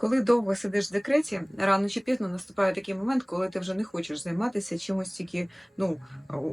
Коли довго сидиш в декреті, рано чи пізно наступає такий момент, коли ти вже не хочеш займатися чимось тільки ну,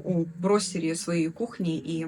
у- просторі своєї кухні і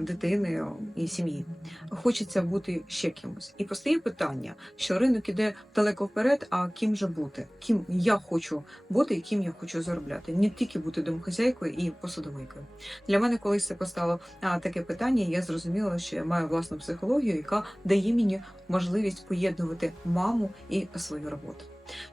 дитини і сім'ї. Хочеться бути ще кимось. І постає питання, що ринок іде далеко вперед, а ким же бути? Ким я хочу бути і ким я хочу заробляти? Не тільки бути домохозяйкою і посудомийкою. Для мене колись це постало таке питання, я зрозуміла, що я маю власну психологію, яка дає мені можливість поєднувати маму і свою роботу.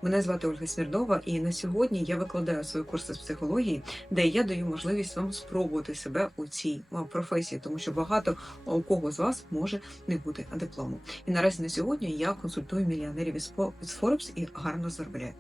Мене звати Ольга Смірнова, і на сьогодні я викладаю свої курси з психології, де я даю можливість вам спробувати себе у цій професії, тому що багато у кого з вас може не бути диплому. І наразі на сьогодні я консультую мільйонерів із Forbes і гарно заробляю.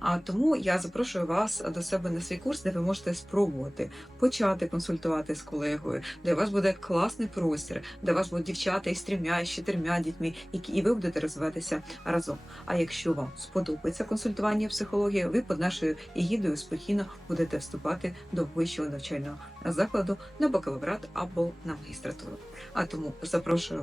А тому я запрошую вас до себе на свій курс, де ви можете спробувати почати консультувати з колегою, де у вас буде класний простір, де у вас будуть дівчата із трьома, з чотирма дітьми, і ви будете розвиватися разом. А якщо вам сподобається консультування психології, ви під нашою егідою спокійно будете вступати до вищого навчального закладу на бакалаврат або на магістратуру. А тому запрошую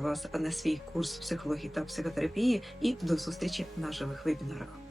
вас на свій курс психології та психотерапії і до зустрічі на живих вебінарах.